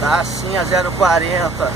Tá assim a 040.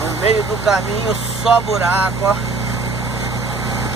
No meio do caminho só buraco, ó.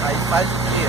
Aí faz o quê?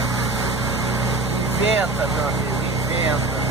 Inventa, meu amigo, inventa.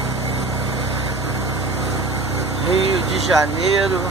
Rio de Janeiro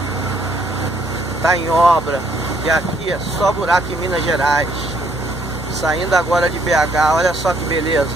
tá em obra. E aqui é só buraco em Minas Gerais. Saindo agora de BH, olha só que beleza.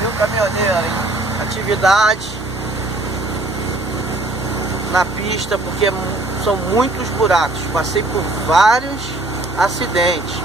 Viu caminhoneiro, hein? Atividade na pista porque são muitos buracos. Passei por vários acidentes.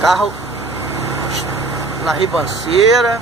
Carro na ribanceira.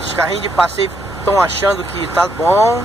Os carrinhos de passeio estão achando que tá bom.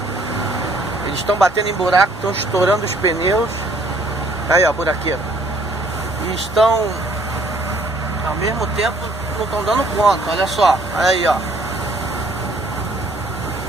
Eles estão batendo em buraco, estão estourando os pneus. Aí, ó, buraqueiro. E estão, ao mesmo tempo, não estão dando conta. Olha só, aí, ó.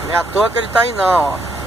Nem à toa que ele tá aí, não, ó.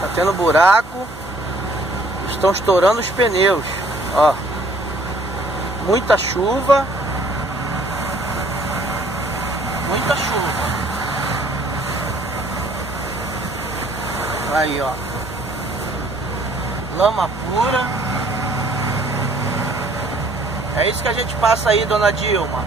Tá tendo buraco. Estão estourando os pneus, ó. Muita chuva. Muita chuva. Aí, ó. Lama pura. É isso que a gente passa aí, dona Dilma.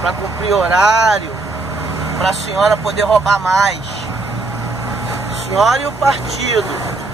Para cumprir horário, para a senhora poder roubar mais. Senhora e o partido.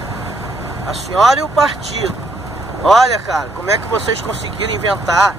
A senhora e o partido. Olha, cara, como é que vocês conseguiram inventar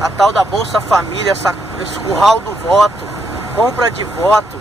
a tal da Bolsa Família, essa, esse curral do voto, compra de voto.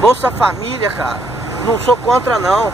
Bolsa Família, cara, não sou contra não,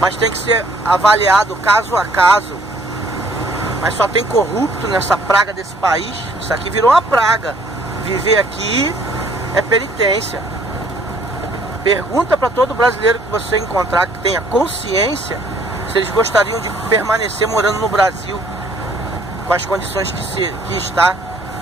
mas tem que ser avaliado caso a caso. Mas só tem corrupto nessa praga desse país. Isso aqui virou uma praga. Viver aqui é penitência. Pergunta para todo brasileiro que você encontrar que tenha consciência se eles gostariam de permanecer morando no Brasil com as condições que, se, que está.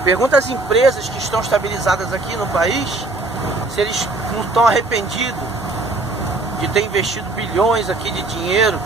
Pergunta às empresas que estão estabilizadas aqui no país se eles não estão arrependidos de ter investido bilhões aqui de dinheiro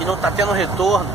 e não está tendo retorno.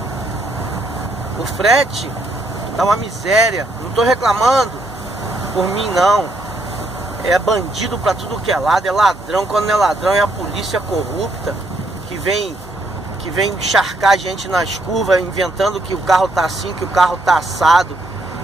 O frete está uma miséria. Não estou reclamando por mim não. É bandido para tudo que é lado, é ladrão. Quando não é ladrão é a polícia corrupta que vem que vem encharcar a gente nas curvas, inventando que o carro tá assim, que o carro tá assado,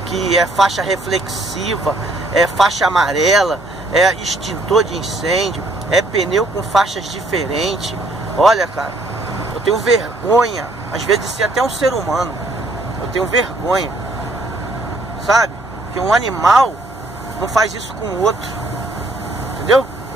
que é faixa reflexiva, é faixa amarela, é extintor de incêndio, é pneu com faixas diferentes. Olha, cara, eu tenho vergonha, às vezes, de ser até um ser humano. Eu tenho vergonha, sabe? Que um animal não faz isso com o outro?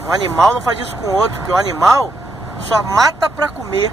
Um animal não faz isso com outro, que o animal só mata para comer.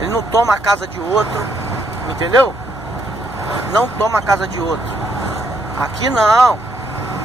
Ele não toma a casa de outro, entendeu? Não toma a casa de outro. Aqui não.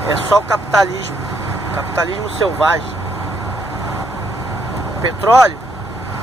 É só o capitalismo. Capitalismo selvagem. O petróleo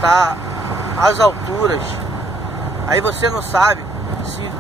tá às alturas. Aí você não sabe se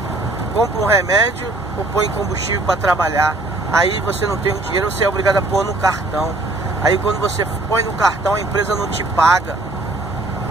compra um remédio ou põe combustível para trabalhar. Aí você não tem o dinheiro, você é obrigado a pôr no cartão. Aí quando você põe no cartão, a empresa não te paga.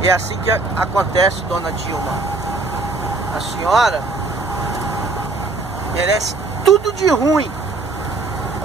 É assim que acontece, dona Dilma. A senhora merece tudo de ruim.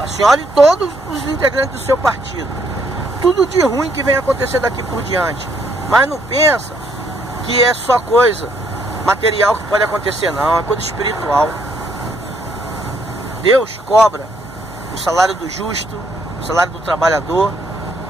A senhora e todos os integrantes do seu partido. Tudo de ruim que vem acontecer daqui por diante. Mas não pensa que é só coisa material que pode acontecer, não. É coisa espiritual. Deus cobra o salário do justo, o salário do trabalhador.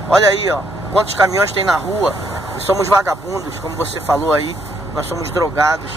Olha aí, ó, quantos caminhões tem na rua somos vagabundos, como você falou aí, nós somos drogados.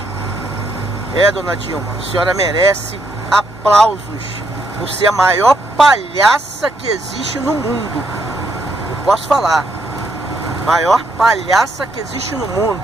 É, dona Dilma, a senhora merece aplausos por ser a maior palhaça que existe no mundo. Eu posso falar, maior palhaça que existe no mundo.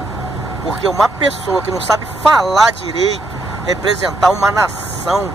Porque uma pessoa que não sabe falar direito, representar uma nação,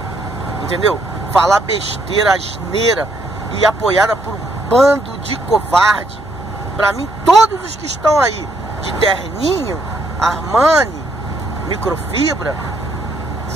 entendeu? Falar besteira, asneira e apoiada por um bando de covarde para mim, todos os que estão aí de terninho, Armani, microfibra,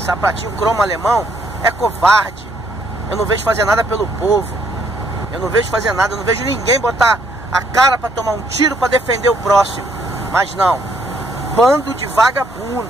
sapatinho cromo alemão, é covarde. Eu não vejo fazer nada pelo povo. Eu não vejo fazer nada, eu não vejo ninguém botar a cara para tomar um tiro para defender o próximo. Mas não. Bando de vagabundo.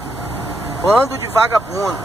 Bando de vagabundo.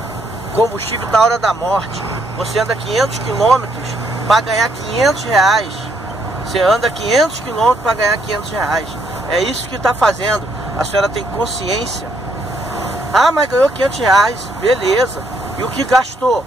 Combustível da hora da morte. Você anda 500 quilômetros para ganhar 500 reais. Você anda 500 quilômetros para ganhar 500 reais. É isso que está fazendo. A senhora tem consciência. Ah, mas ganhou 500 reais. Beleza. E o que gastou?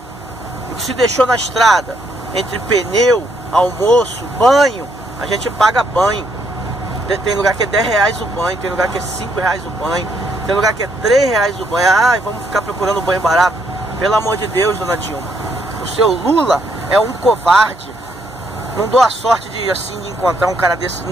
O que se deixou na estrada? Entre pneu, almoço, banho. A gente paga banho. Tem lugar que é 10 reais o banho, tem lugar que é 5 reais o banho, tem lugar que é 3 reais o banho. Ah, vamos ficar procurando banho barato. Pelo amor de Deus, dona Dilma. O seu Lula é um covarde. Não dou a sorte de assim de encontrar um cara desse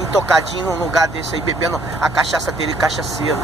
intocadinho num lugar desse aí, bebendo a cachaça dele, cachaceiro.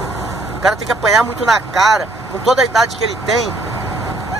O cara tem que apanhar muito na cara, com toda a idade que ele tem.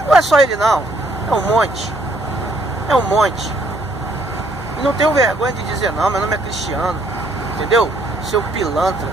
Não é só ele não, é um monte. É um monte. E não tenho vergonha de dizer não, meu nome é Cristiano. Entendeu? Seu pilantra.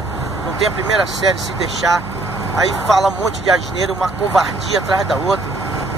Não tem a primeira série se deixar. Aí fala um monte de asneira, uma covardia atrás da outra.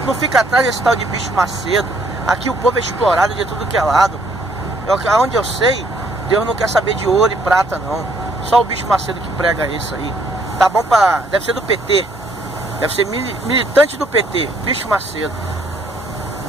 Não fica atrás desse tal de bicho Macedo. Aqui o povo é explorado de tudo que é lado. Eu, aonde eu sei, Deus não quer saber de ouro e prata não. Só o bicho Macedo que prega isso aí. Tá bom para Deve ser do PT. Deve ser militante do PT. Bicho Macedo.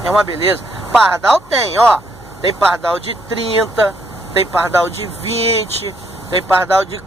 É uma beleza. Pardal tem, ó. Tem pardal de 30, tem pardal de 20, tem pardal de.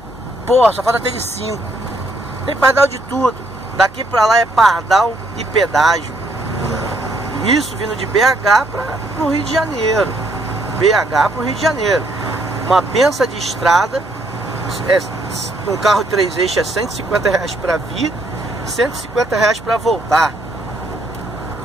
Porra, só falta ter de 5. Tem pardal de tudo. Daqui pra lá é pardal e pedágio. Isso vindo de BH para o Rio de Janeiro. BH para o Rio de Janeiro. Uma benção de estrada. É, um carro três eixos é 150 reais para vir, 150 reais para voltar.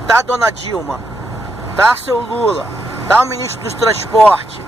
Tá, dona Dilma? Tá, seu Lula? Tá, o ministro dos Transportes?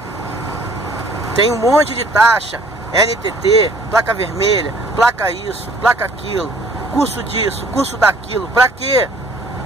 Tem um monte de taxa, NTT, placa vermelha, placa isso, placa aquilo, curso disso, curso daquilo. Pra quê?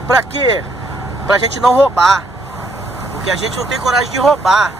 Pra quê? Pra gente não roubar. Porque a gente não tem coragem de roubar.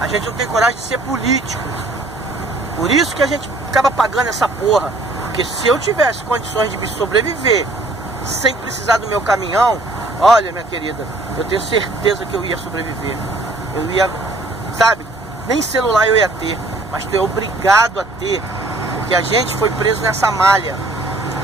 A gente não tem coragem de ser político. Por isso que a gente acaba pagando essa porra. Porque se eu tivesse condições de me sobreviver sem precisar do meu caminhão, olha minha querida, eu tenho certeza que eu ia sobreviver. Eu ia, sabe, nem celular eu ia ter, mas tu é obrigado a ter, porque a gente foi preso nessa malha,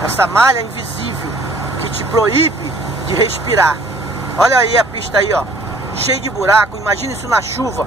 essa malha invisível que te proíbe de respirar. Olha aí a pista aí, ó, cheio de buraco. Imagina isso na chuva,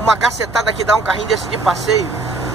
uma cacetada que dá um carrinho desse de passeio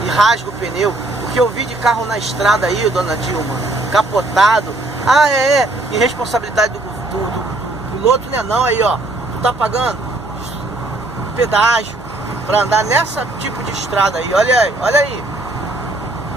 e rasga o pneu. O que eu vi de carro na estrada aí, dona Dilma, capotado. Ah, é, é. irresponsabilidade do, do, do piloto, né? Não, aí, ó, tu tá pagando pedágio para andar nessa tipo de estrada aí. Olha aí, olha aí.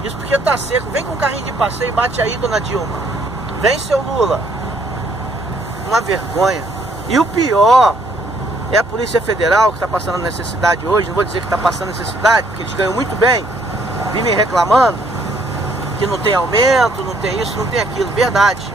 Isso porque tá seco. Vem com o carrinho de passeio, bate aí, dona Dilma. Vem, seu Lula. Uma vergonha. E o pior é a Polícia Federal que está passando necessidade hoje. Não vou dizer que está passando necessidade, porque eles ganham muito bem. Vivem reclamando que não tem aumento, não tem isso, não tem aquilo. Verdade.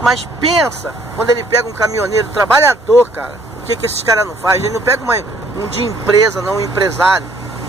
Mas pensa quando ele pega um caminhoneiro trabalhador, cara. O que, que esses caras não fazem? Ele não pega uma, um de empresa, não um empresário,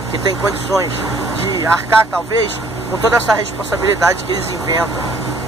que tem condições de arcar, talvez, com toda essa responsabilidade que eles inventam.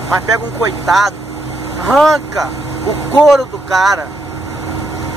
Mas pega um coitado, arranca o couro do cara,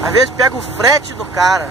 às vezes pega o frete do cara,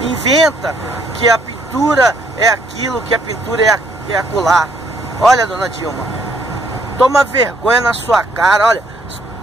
inventa que a pintura é aquilo, que a pintura é, é acular. Olha, dona Dilma, toma vergonha na sua cara, olha,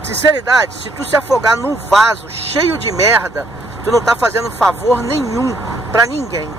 Sinceridade, se tu se afogar num vaso cheio de merda, tu não tá fazendo favor nenhum para ninguém.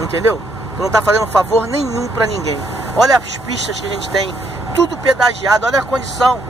Entendeu? Tu não tá fazendo favor nenhum para ninguém. Olha as pistas que a gente tem, tudo pedagiado, olha a condição.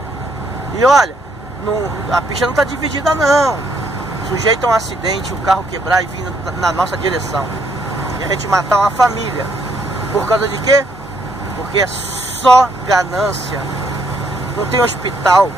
E olha, não, a pista não tá dividida não. Sujeito a um acidente, o carro quebrar e vir na nossa direção. E a gente matar uma família. Por causa de quê? Porque é só ganância. Não tem hospital,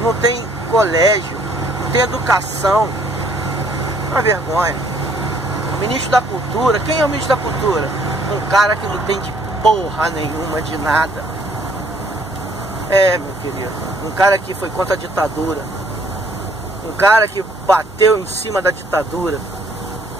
não tem colégio, não tem educação. Uma vergonha. O ministro da Cultura, quem é o ministro da Cultura? Um cara que não tem de porra nenhuma de nada. É, meu querido, um cara que foi contra a ditadura. Um cara que bateu em cima da ditadura.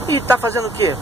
E tá fazendo o quê?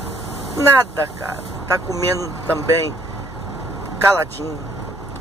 Nada, cara. Tá comendo também caladinho.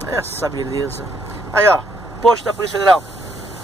Essa beleza. Aí, ó, posto da Polícia Federal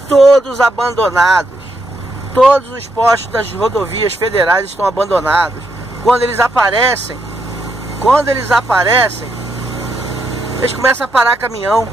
todos abandonados. Todos os postos das rodovias federais estão abandonados. Quando eles aparecem, quando eles aparecem, eles começam a parar caminhão.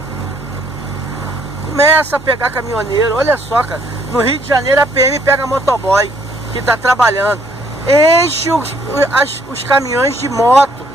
Começa a pegar caminhoneiro. Olha só, cara. No Rio de Janeiro a PM pega motoboy que está trabalhando. Enche os, as, os caminhões de moto.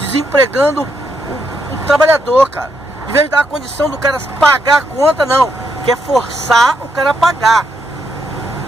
desempregando o, o, o trabalhador, cara. De vez de dar a condição do cara pagar a conta, não. Quer forçar o cara a pagar.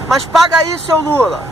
Mas paga aí, seu Lula.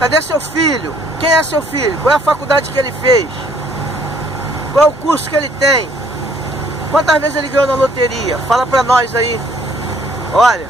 Cadê seu filho? Quem é seu filho? Qual é a faculdade que ele fez? Qual é o curso que ele tem? Quantas vezes ele ganhou na loteria? Fala pra nós aí. Olha,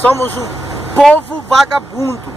somos um povo vagabundo.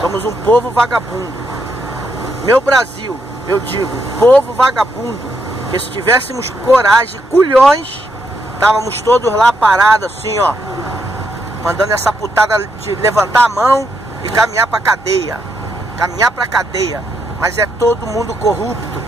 Somos um povo vagabundo. Meu Brasil, eu digo, povo vagabundo. Que se tivéssemos coragem, culhões, estávamos todos lá parados assim, ó. Mandando essa putada de levantar a mão e caminhar pra cadeia. Caminhar pra cadeia. Mas é todo mundo corrupto.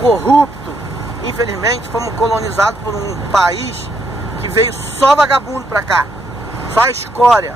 Corrupto. Infelizmente, fomos colonizados por um país que veio só vagabundo pra cá. Só escória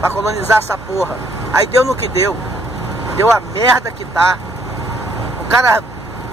pra colonizar essa porra. Aí deu no que deu. Deu a merda que tá. O cara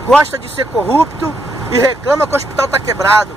gosta de ser corrupto e reclama que o hospital tá quebrado.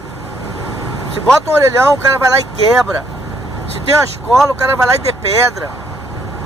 Se bota um orelhão, o cara vai lá e quebra. Se tem uma escola, o cara vai lá e de pedra.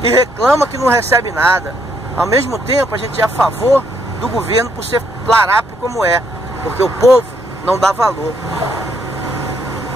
E reclama que não recebe nada. Ao mesmo tempo, a gente é a favor do governo por ser larápio como é. Porque o povo não dá valor.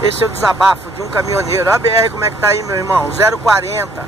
Esse é o desabafo de um caminhoneiro. A BR como é que tá aí, meu irmão? 040.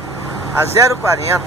A 040.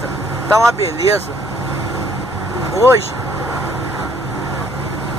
Tá uma beleza. Hoje,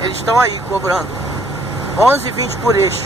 eles estão aí cobrando 11,20 por eixo.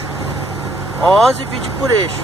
11,20 por eixo.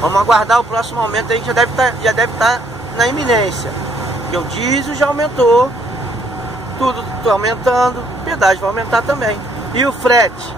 Vamos aguardar o próximo aumento aí, já deve tá, já deve estar tá na iminência. Porque o diesel já aumentou, tudo está aumentando, pedágio vai aumentar também. E o frete?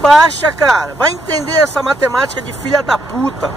Baixa, cara. Vai entender essa matemática de filha da puta.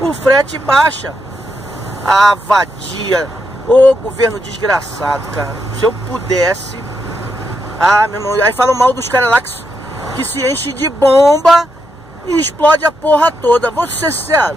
O frete baixa. A vadia. Ô governo desgraçado, cara. Se eu pudesse. Ah, meu irmão. Aí falam mal dos caras lá que, que se enche de bomba e explode a porra toda. Vou ser sincero.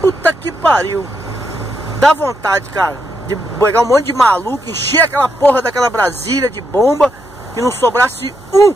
Puta que pariu. Dá vontade, cara, de pegar um monte de maluco, encher aquela porra daquela Brasília de bomba e não sobrasse um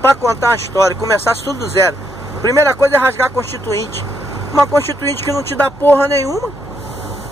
para contar uma história, começasse tudo do zero. Primeira coisa é rasgar a constituinte. Uma constituinte que não te dá porra nenhuma.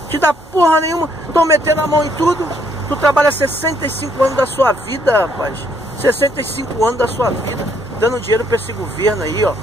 Te dá porra nenhuma. Tô metendo a mão em tudo. Tu trabalha 65 anos da sua vida, rapaz. 65 anos da sua vida. Dando dinheiro pra esse governo aí, ó.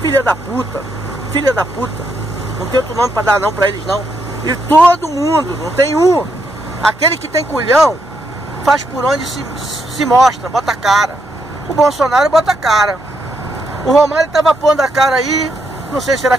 Filha da puta. Filha da puta. Não tem outro nome pra dar não pra eles não. E todo mundo, não tem um. Aquele que tem culhão, faz por onde se, se mostra, bota a cara o Bolsonaro bota a cara. O Romário estava pondo a cara aí, não sei se era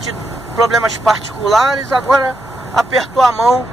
problemas particulares, agora apertou a mão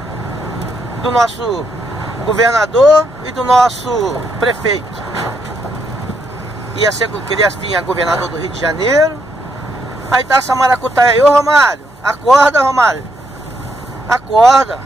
do nosso governador e do nosso prefeito. Ia ser, queria vir governador do Rio de Janeiro. Aí tá essa maracutaia aí, ô Romário, acorda Romário. Acorda.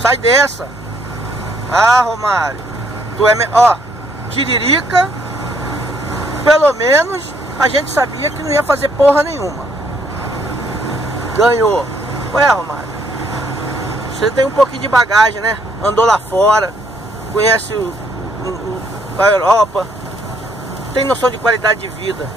Sai dessa. Ah, Romário. Tu é, me... ó, Tiririca pelo menos a gente sabia que não ia fazer porra nenhuma. Ganhou. Ué, Romário, você tem um pouquinho de bagagem, né? Andou lá fora, conhece o, o, a Europa, tem noção de qualidade de vida.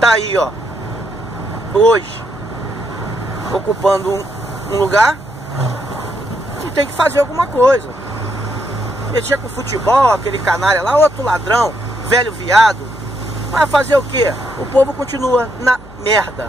Tá aí, ó. Hoje, ocupando um, um lugar e tem que fazer alguma coisa. Mexer com futebol, aquele canalha lá, outro ladrão, velho viado, Vai fazer o que? O povo continua na merda.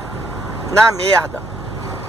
Na merda.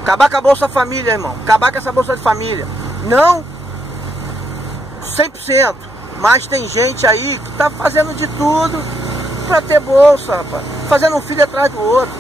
Acabar com a Bolsa Família, irmão. Acabar com essa Bolsa de Família. Não 100%. Mas tem gente aí que tá fazendo de tudo pra ter bolsa, rapaz. Fazendo um filho atrás do outro.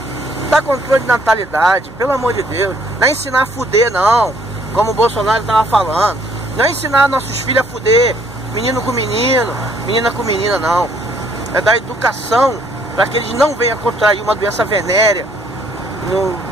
Dá controle de natalidade, pelo amor de Deus. Não é ensinar a fuder, não. Como o Bolsonaro tava falando. Não é ensinar nossos filhos a fuder. Menino com menino, menina com menina, não é da educação para que eles não venham contrair uma doença venérea,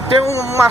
ter uma,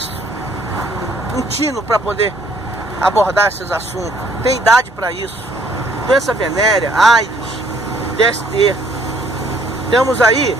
um tino para poder abordar esses assuntos. Tem idade para isso. Doença venérea, AIDS, DST. Temos aí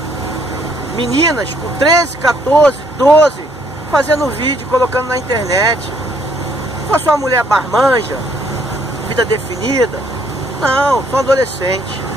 meninas com 13, 14, 12 fazendo vídeo, colocando na internet. Se fosse uma mulher marmanja, vida definida, não, são adolescentes.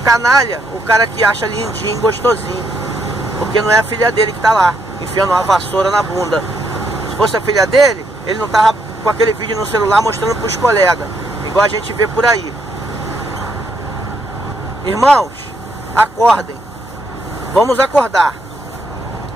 Canalha, o cara que acha lindinho, gostosinho. Porque não é a filha dele que tá lá, enfiando uma vassoura na bunda. Se fosse a filha dele, ele não tava com aquele vídeo no celular mostrando pros colegas. Igual a gente vê por aí. Irmãos, acordem. Vamos acordar.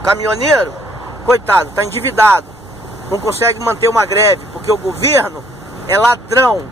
Caminhoneiro, coitado, está endividado. Não consegue manter uma greve, porque o governo é ladrão.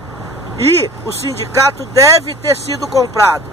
E o sindicato deve ter sido comprado.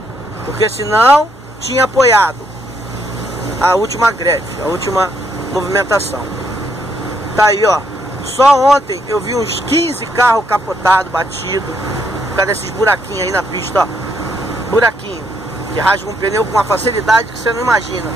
Porque senão tinha apoiado a última greve, a última movimentação. Tá aí, ó. Só ontem eu vi uns 15 carros capotados, batidos, por causa desses buraquinhos aí na pista, ó. Buraquinho, que rasga um pneu com uma facilidade que você não imagina.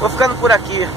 Vou ficando por aqui.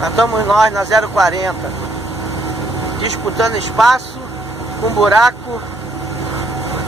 Já estamos nós na 040, disputando espaço com buraco,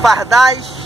pardais,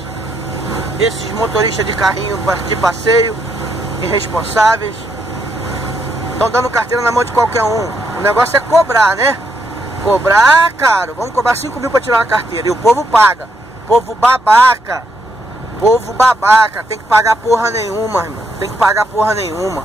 esses motoristas de carrinho de passeio, irresponsáveis, estão dando carteira na mão de qualquer um. O negócio é cobrar, né? Cobrar, caro. Vamos cobrar 5 mil para tirar uma carteira. E o povo paga. Povo babaca. Povo babaca. Tem que pagar porra nenhuma, irmão. Tem que pagar porra nenhuma.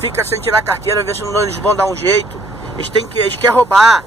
Fica sem tirar carteira, ver se não eles vão dar um jeito. Eles, têm que, eles querem roubar.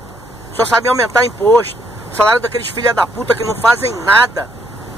Só sabem aumentar imposto. Salário daqueles filha da puta que não fazem nada.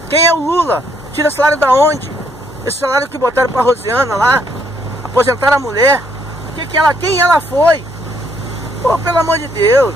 Quem é o Lula? Tira salário da onde? Esse salário que botaram pra Rosiana lá, aposentaram a mulher. Que que ela, quem ela foi? Pô, pelo amor de Deus.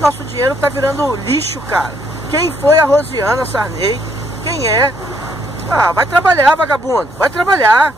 Nosso dinheiro tá virando lixo, cara. Quem foi a Rosiana Sarney? Quem é? Ah, vai trabalhar, vagabundo. Vai trabalhar.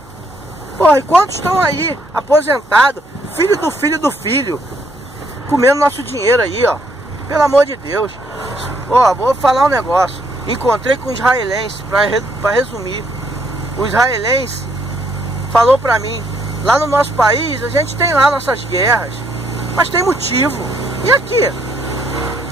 Porra, e quantos estão aí aposentados? Filho do filho do filho. Comendo nosso dinheiro aí, ó. Pelo amor de Deus. Ó, vou falar um negócio. Encontrei com israelense, para resumir. O israelense falou para mim, lá no nosso país a gente tem lá nossas guerras, mas tem motivo. E aqui?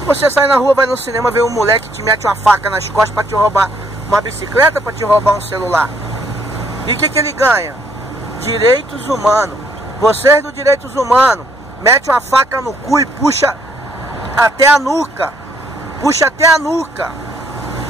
Você sai na rua, vai no cinema, vê um moleque que te mete uma faca nas costas para te roubar uma bicicleta, para te roubar um celular. E o que, que ele ganha? Direitos humanos. Vocês do direitos humanos, mete uma faca no cu e puxa até a nuca. Puxa até a nuca.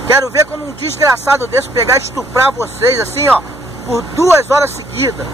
Quero ver quando um desgraçado desse pegar e estuprar vocês assim, ó, por duas horas seguidas.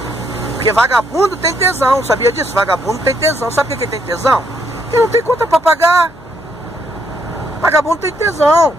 Porque vagabundo tem tesão, sabia disso? Vagabundo tem tesão. Sabe por que tem tesão? Porque não tem conta pra pagar. Vagabundo tem tesão.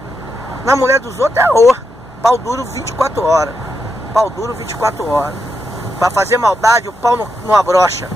Na mulher dos outros é or. Pau duro 24 horas. Pau duro 24 horas. Pra fazer maldade, o pau não, não abrocha.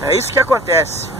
É isso que acontece.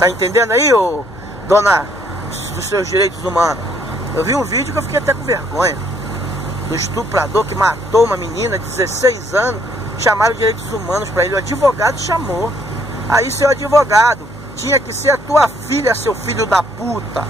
Tá entendendo aí, ô, dona dos seus direitos humanos? Eu vi um vídeo que eu fiquei até com vergonha. Do estuprador que matou uma menina de 16 anos. Chamaram direitos humanos para ele. O advogado chamou. Aí, seu advogado, tinha que ser a tua filha, seu filho da puta.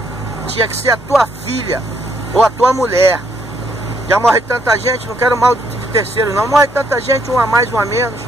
Tinha que ser a tua filha ou a tua mulher. Já morre tanta gente, não quero mal de terceiro, não. Morre tanta gente, um a mais, um a menos.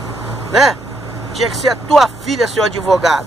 Né? Tinha que ser a tua filha, seu advogado.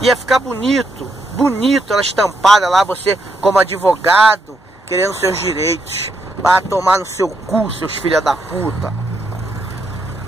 Ia ficar bonito bonito, ela estampada lá, você como advogado, querendo seus direitos. Para tomar no seu cu, seus filha da puta.